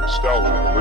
Nostalgia